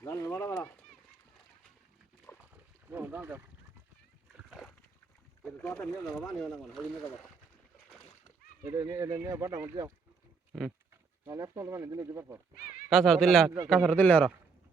বড় বড় দাম দাও এটা তো একটা নিয়ে যাব বানিয়ে না কোনো নিয়ে যাব। এটা নিয়ে এটা নিয়ে বড় আমার যাও। হুম। তাহলে একশো মানে দিলে দিবার পর। কাছাড় তুললে কাছাড় তুললে আর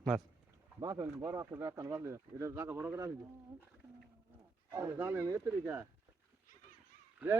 বাস। বড় আছে একটা বাদলে এটা জায়গা বড় করে আসবে জানেন এ তরিকা। রে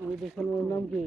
ওই দেখুন ওর নাম কি?